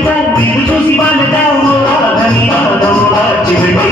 కూర్చుని ఎదా వీరు చూసి వాళ్ళదా ఓ రాధని రాధో రాజ్యమండి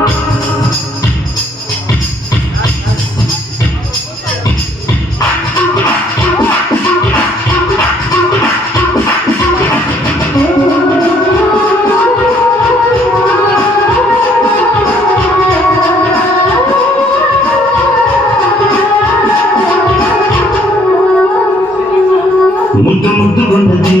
ముద్దు ముద్దు ఉన్నది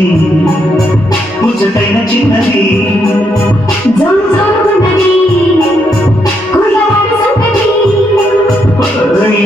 ముచ్చటైన చిన్నది.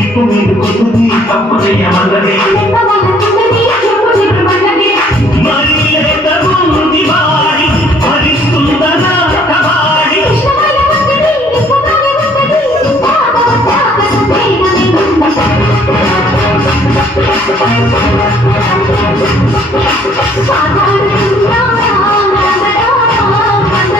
ఇప్పు మీద కొద్ది తప్పు చేయమన్నది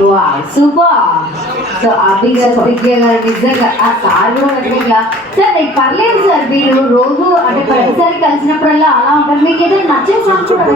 Wow, super! So Abhi garu garu నిజంగా ఆ సార్ కూడా నిజంగా సార్ నీకు పర్లేదు సార్ మీరు రోజు అంటే ప్రతిసారి కలిసినప్పుడల్లా అలా ఉంటారు. మీకు ఏదైనా నచ్చిన సాంగ్ కూడా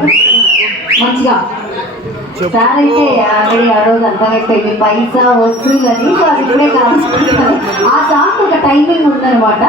మంచిగా. సార్ అయితే ఆల్రెడీ ఆ రోజు అర్థమైపోయింది పైసా వస్తువులని సో అది ఇప్పుడే ఆ సాంగ్ ఒక టైమింగ్ ఉందన్నమాట.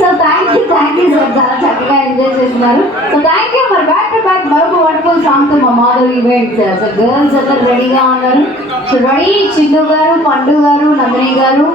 So thank you thank you sir చాలా చక్కగా ఎంజాయ్ చేస్తున్నారు. సో థ్యాంక్ యూ మరి బ్యాక్ టు బ్యాక్ మరొక వండర్ఫుల్ సాంగ్తో మా Madhav event sir so girls అందరు రెడీగా ఉన్నారు. సో రెడీ చిందు గారు పండు గారు నందిని గారు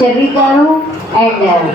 చెర్రీ గారు అండ్ uh,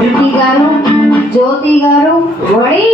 రితి గారు జ్యోతి గారు రెడీ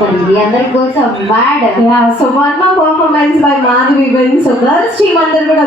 అందరి కోసం mad Yeah, so one more performance by Madhavi Win. So girls team అందరు కూడా